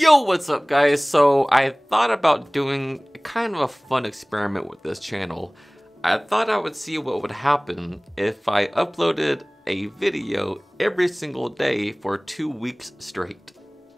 Yo, what's up guys? So I thought about doing kind of a fun experiment with this channel. I thought I would see what would happen if I uploaded a video every single day for two weeks straight.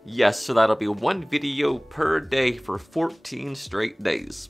Yes, so that'll be one video per day for 14 straight days.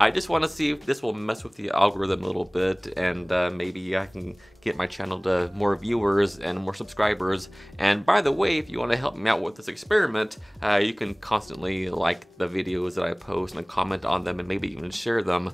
I just want to see if this will mess with the algorithm a little bit and uh, maybe I can get my channel to more viewers and more subscribers. And by the way, if you want to help me out with this experiment, uh, you can constantly like the videos that I post and comment on them and maybe even share them.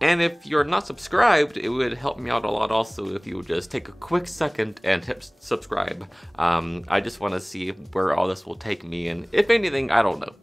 And if you're not subscribed, it would help me out a lot also if you would just take a quick second and hit subscribe. Um, I just want to see where all this will take me and if anything, I don't know.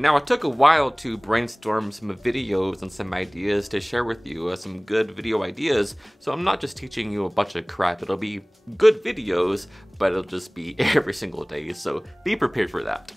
Now it took a while to brainstorm some videos and some ideas to share with you, uh, some good video ideas, so I'm not just teaching you a bunch of crap, it'll be good videos, but it'll just be every single day, so be prepared for that.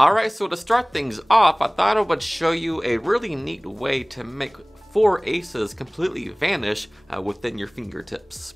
Alright, so to start things off, I thought I would show you a really neat way to make four aces completely vanish uh, within your fingertips.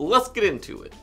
Let's get into it.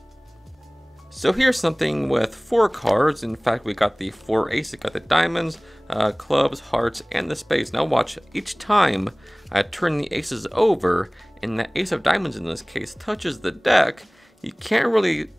So here's something with four cards. In fact, we got the four aces, got the diamonds, uh, clubs, hearts, and the spades. Now watch, each time I turn the aces over, and the ace of diamonds in this case touches the deck, you can't really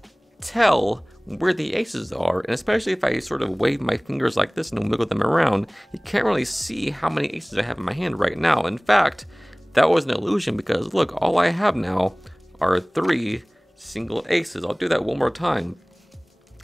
tell where the aces are, and especially if I sort of wave my fingers like this and wiggle them around, you can't really see how many aces I have in my hand right now. In fact, that was an illusion because look, all I have now are three single aces. I'll do that one more time.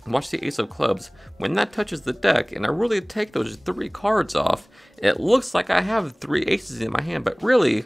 Watch the ace of clubs. When that touches the deck and I really take those three cards off, it looks like I have three aces in my hand, but really,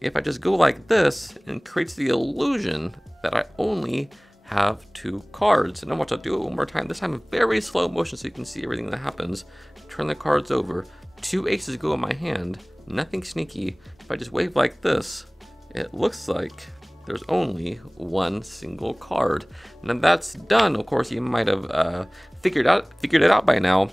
if I just go like this, it creates the illusion that I only have two cards. And then watch, I'll do it one more time. This time in very slow motion so you can see everything that happens. Turn the cards over. Two aces go in my hand. Nothing sneaky. If I just wave like this, it looks like there's only one single card. Now that's done, of course, you might have uh, figured out figured it out by now.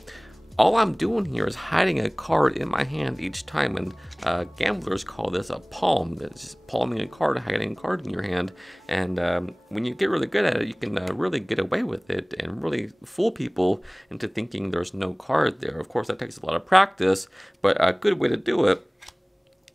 All I'm doing here is hiding a card in my hand each time, and uh, gamblers call this a palm. It's just palming a card, hiding a card in your hand. And um, when you get really good at it, you can uh, really get away with it and really fool people into thinking there's no card there. Of course, that takes a lot of practice, but a good way to do it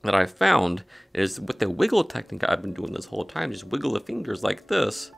that I found is with the wiggle technique I've been doing this whole time, just wiggle the fingers like this,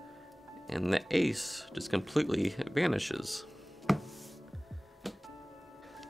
and the ace just completely vanishes.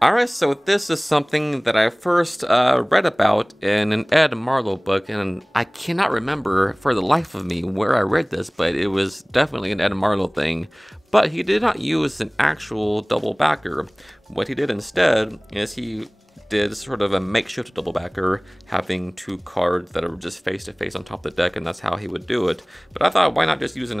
Alright, so this is something that I first uh, read about in an Ed Marlo book, and I cannot remember for the life of me where I read this, but it was definitely an Ed Marlo thing. But he did not use an actual double backer. What he did instead is he did sort of a makeshift double backer, having two cards that are just face to face on top of the deck, and that's how he would do it. But I thought, why not just use an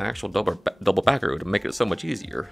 actual double double backer to make it so much easier?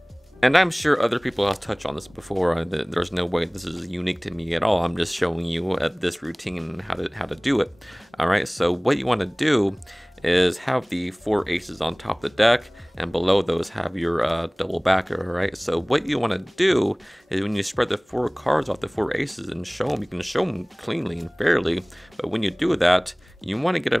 And I'm sure other people have touched on this before. There's no way this is unique to me at all. I'm just showing you at this routine how to how to do it. All right. So what you want to do is have the four aces on top of the deck and below those have your uh, double backer, all right? So what you wanna do is when you spread the four cards off the four aces and show them, you can show them cleanly and fairly, but when you do that, you wanna get a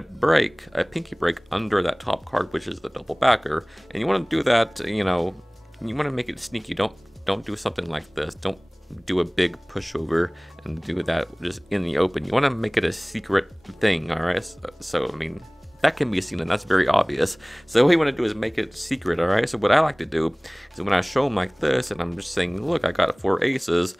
break, a pinky break under that top card, which is the double backer. And you wanna do that, you know, you wanna make it sneaky. Don't, don't do something like this. Don't do a big pushover and do that just in the open. You want to make it a secret thing, all right? So, so, I mean, that can be seen and that's very obvious. So what you want to do is make it secret, all right? So what I like to do is when I show them like this and I'm just saying, look, I got four aces.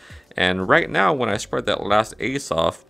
And right now when I spread that last ace off,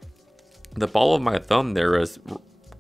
the ball of my thumb there is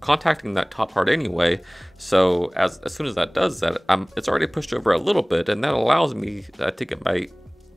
contacting that top card anyway. So as, as soon as that does that, I'm, it's already pushed over a little bit and that allows me uh, to get my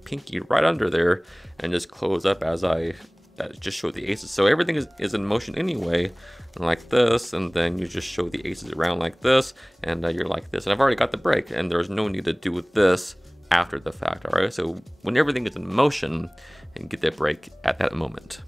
pinky right under there and just close up as I that just show the aces. So everything is, is in motion anyway, like this, and then you just show the aces around like this, and uh, you're like this. And I've already got the break, and there's no need to do with this after the fact, all right? So when everything is in motion, and get that break at that moment.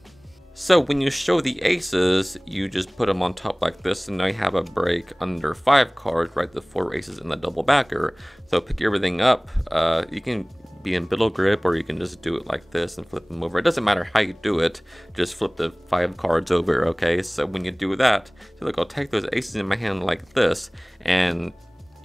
So when you show the aces, you just put them on top like this, and now you have a break under five cards, right? The four aces and the double backer. So pick everything up. Uh, you can in biddle grip or you can just do it like this and flip them over. It doesn't matter how you do it, just flip the five cards over, okay? So when you do that, so look, I'll take those aces in my hand like this and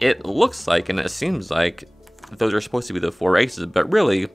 it looks like and it seems like those are supposed to be the four aces, but really,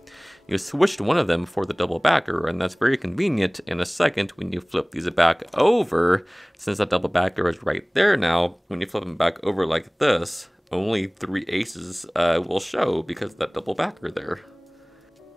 you switched one of them for the double backer, and that's very convenient in a second when you flip these back over, since that double backer is right there now, when you flip them back over like this, only three aces uh, will show because that double backer there.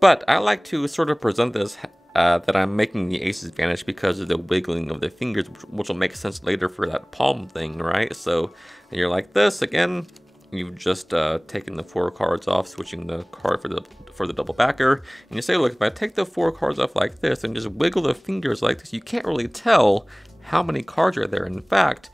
But I like to sort of present this uh, that I'm making the aces vanish because of the wiggling of the fingers, which will make sense later for that palm thing, right? So you're like this again, you've just uh, taken the four cards off, switching the card for the for the double backer, and you say, look, if I take the four cards off like this and just wiggle the fingers like this, you can't really tell how many cards are there. In fact,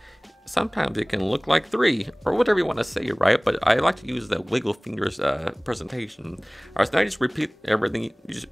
sometimes it can look like three, or whatever you want to say, right? But I like to use the wiggle fingers uh, presentation. All right, so now I just repeat everything, you just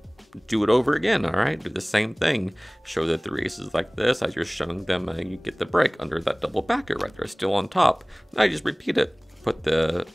do it over again, all right? Do the same thing. Show the three aces like this. As you're showing them, uh, you get the break under that double backer right there, still on top. Now you just repeat it put the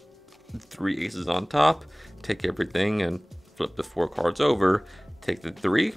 three aces on top, take everything and flip the four cards over, take the three,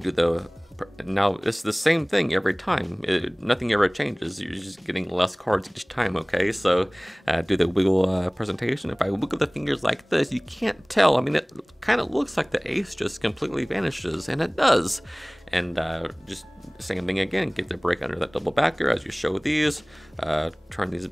do the, now it's the same thing every time, it, nothing ever changes, you're just getting less cards each time, okay? So uh, do the wiggle uh, presentation, if I wiggle the fingers like this, you can't tell, I mean it kind of looks like the ace just completely vanishes, and it does. And uh, just same thing again, get the break under that double backer as you show these, uh, turn these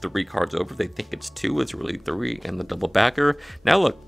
three cards over. They think it's two, it's really three, and the double backer. Now look,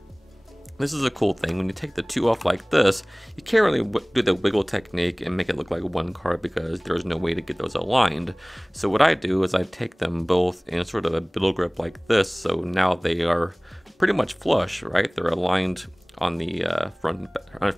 this is a cool thing. When you take the two off like this, you can't really do the wiggle technique and make it look like one card because there's no way to get those aligned. So what I do is I take them both in sort of a biddle grip like this. So now they are pretty much flush, right? They're aligned on the uh, front,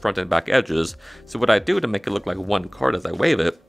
front and back edges. So what I do to make it look like one card as I wave it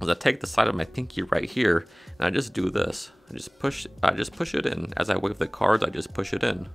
is I take the side of my pinky right here and I just do this. I just push I just push it in. As I wave the cards, I just push it in.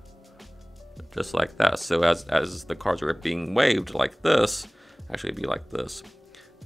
Just like that. So as, as the cards are being waved like this, actually it'd be like this.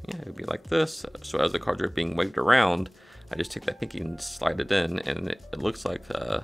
Yeah, it'd be like this. So as the cards are being waved around, I just take that pinky and slide it in and it, it looks like uh,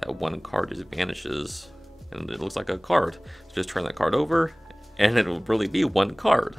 that one card just vanishes and it looks like a card. So just turn that card over and it'll really be one card.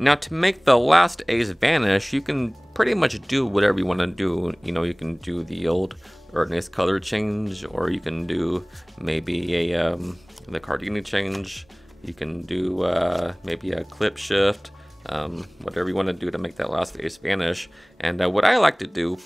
Now to make the last ace vanish, you can pretty much do whatever you want to do. You know, you can do the old Erdnase color change, or you can do maybe a um, the Cardini change. You can do uh, maybe a clip shift, um, whatever you want to do to make that last ace vanish. And uh, what I like to do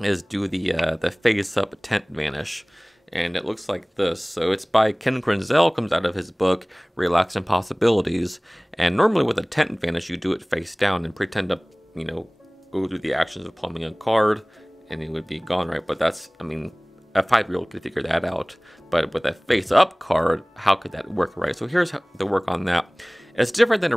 is do the uh, the face up tent vanish and it looks like this. So it's by Ken Krenzel, comes out of his book Relax Impossibilities. And normally with a tent vanish, you do it face down and pretend to, you know, go through the actions of palming a card, and it would be gone, right? But that's, I mean, a five-year-old could figure that out. But with a face-up card, how could that work, right? So here's the work on that. It's different than a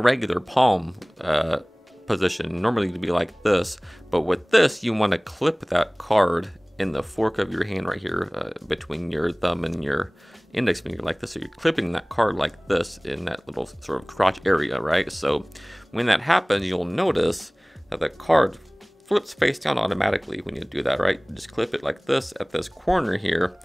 regular palm uh, position. Normally it'd be like this, but with this, you want to clip that card in the fork of your hand right here uh, between your thumb and your index finger like this. So you're clipping that card like this in that little sort of crotch area, right? So when that happens, you'll notice that the card flips face down automatically when you do that, right? Just clip it like this at this corner here,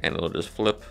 and it'll just flip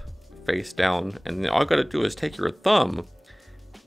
face down. And then all you gotta do is take your thumb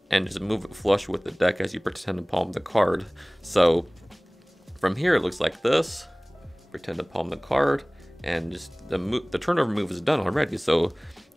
and just move it flush with the deck as you pretend to palm the card. So from here, it looks like this pretend to palm the card, and just the move, the turnover move is done already. So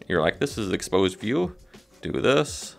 you're like, this is exposed view, do this,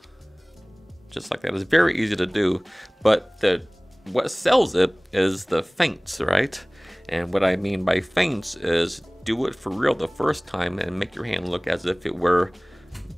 just like that. It's very easy to do, but the what sells it is the feints, right? And what I mean by feints is do it for real the first time and make your hand look as if it were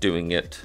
doing it,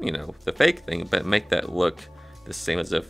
you know, the fake thing, but make that look the same as if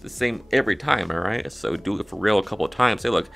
the same every time, all right? So do it for real a couple of times. Say, look,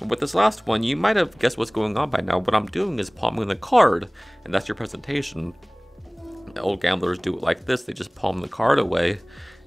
with this last one, you might have guessed what's going on by now. What I'm doing is palming the card, and that's your presentation. Old gamblers do it like this. They just palm the card away.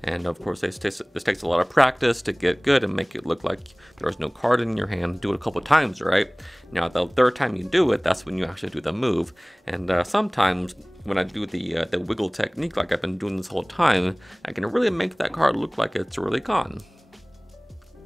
And of course, this takes, this takes a lot of practice to get good and make it look like there's no card in your hand. Do it a couple times, right? Now, the third time you do it, that's when you actually do the move. And uh, sometimes when I do the uh, the wiggle technique like I've been doing this whole time, I can really make that card look like it's really gone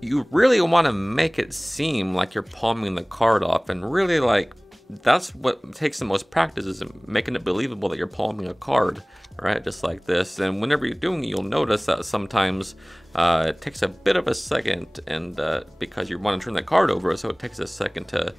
you really want to make it seem like you're palming the card off and really like that's what takes the most practice is making it believable that you're palming a card right just like this and whenever you're doing it you'll notice that sometimes uh, it takes a bit of a second and uh, because you want to turn that card over so it takes a second to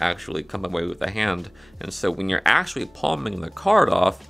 actually come away with the hand. And so when you're actually palming the card off,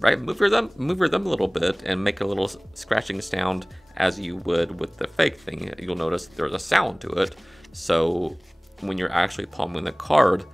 right, move your thumb, move your thumb a little bit and make a little scratching sound as you would with the fake thing. You'll notice there's a sound to it. So when you're actually palming the card,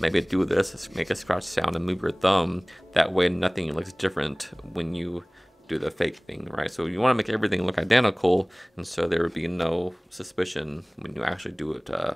maybe do this, make a scratch sound and move your thumb. That way nothing looks different when you do the fake thing, right? So you want to make everything look identical, and so there would be no suspicion when you actually do it uh,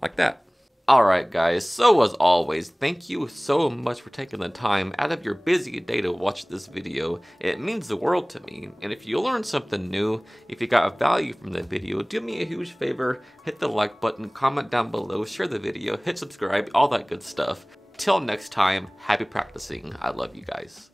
like that. Alright guys, so as always, thank you so much for taking the time out of your busy day to watch this video. It means the world to me, and if you learned something new, if you got value from the video, do me a huge favor, hit the like button, comment down below, share the video, hit subscribe, all that good stuff. Till next time, happy practicing. I love you guys.